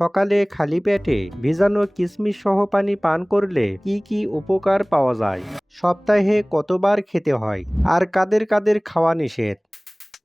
সকালে খালি পেটে ভিজানো কিশমিশ সহ পানি পান করলে কি কি উপকার পাওয়া যায়? সপ্তাহে কতবার খেতে হয়? আর কাদের কাদের খাওয়া নিষেধ?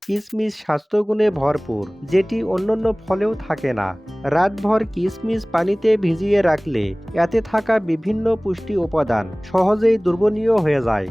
কিশমিশ স্বাস্থ্যগুণে ভরপুর, যেটি অন্যান্য ফলেও থাকে না। রাতভর কিশমিশ পানিতে ভিজিয়ে রাখলে এতে থাকা বিভিন্ন পুষ্টি উপাদান সহজেই দুর্বনীয় হয়ে যায়।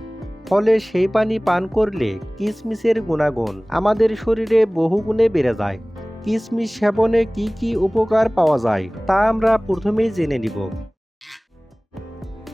ফলে সেই পানি পান করলে কিশমিশের গুণাগুণ আমাদের শরীরে বহুগুণে বেড়ে যায়। কিশমিশ সেবনে কি কি উপকার পাওয়া যায়, তা আমরা প্রথমেই জেনে নিব।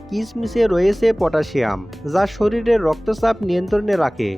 কিশমিশে রয়েছে পটাশিয়াম, যা শরীরের রক্তচাপ নিয়ন্ত্রণে রাখে।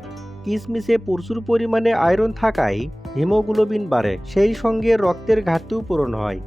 কিশমিশে প্রচুর পরিমাণে আয়রন থাকায় হিমোগ্লোবিন বাড়ে, সেই সঙ্গে রক্তের ঘাটতিও পূরণ হয়।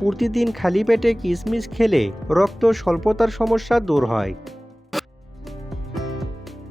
প্রতিদিন খালি পেটে কিশমিশ খেলে রক্ত স্বল্পতার সমস্যা দূর হয়।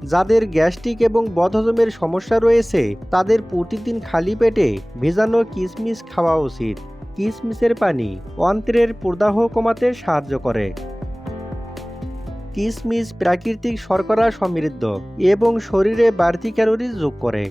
যাদের গ্যাস্ট্রিক এবং বদহজমের সমস্যা রয়েছে, তাদের প্রতিদিন খালি পেটে ভেজানো কিশমিশ খাওয়া উচিত। কিশমিশের পানি অন্ত্রের প্রদাহ কমাতে সাহায্য করে। কিশমিশ প্রাকৃতিক শর্করা সমৃদ্ধ এবং শরীরে বাড়তি ক্যালোরি যোগ করে।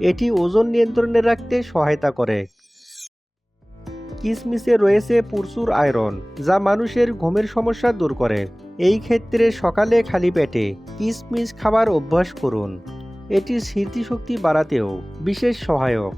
এটি ওজন নিয়ন্ত্রণে রাখতে সহায়তা করে। কিশমিশে রয়েছে প্রচুর আয়রন, যা মানুষের ঘুমের সমস্যা দূর করে। এই ক্ষেত্রে সকালে খালি পেটে কিশমিশ খাবার অভ্যাস করুন। এটি স্মৃতিশক্তি বাড়াতেও বিশেষ সহায়ক।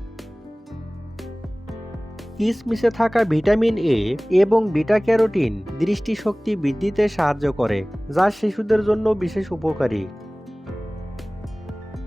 কিশমিশে থাকা ভিটামিন এ এবং বিটা ক্যারোটিন দৃষ্টিশক্তি বৃদ্ধিতে সাহায্য করে, যা শিশুদের জন্য বিশেষ উপকারী।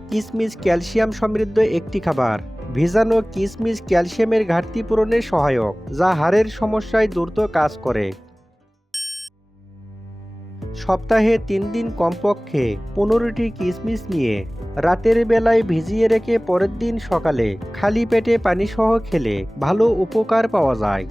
কিশমিশ ক্যালসিয়াম সমৃদ্ধ একটি খাবার। ভিজানো কিশমিশ ক্যালসিয়ামের ঘাটতি পূরণে সহায়ক, যা হাড়ের সমস্যায় দ্রুত কাজ করে। সপ্তাহে তিন দিন কমপক্ষে পনেরোটি কিশমিশ নিয়ে রাতের বেলায় ভিজিয়ে রেখে পরের দিন সকালে খালি পেটে পানিসহ খেলে ভালো উপকার পাওয়া যায়।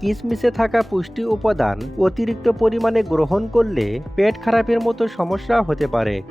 কিশমিশে থাকা পুষ্টি উপাদান অতিরিক্ত পরিমাণে গ্রহণ করলে পেট খারাপের মতো সমস্যা হতে পারে।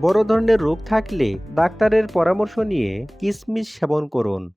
বড় ধরনের রোগ থাকলে ডাক্তারের পরামর্শ নিয়ে কিশমিশ সেবন করুন।